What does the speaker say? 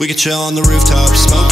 We could chill on the rooftop, smoke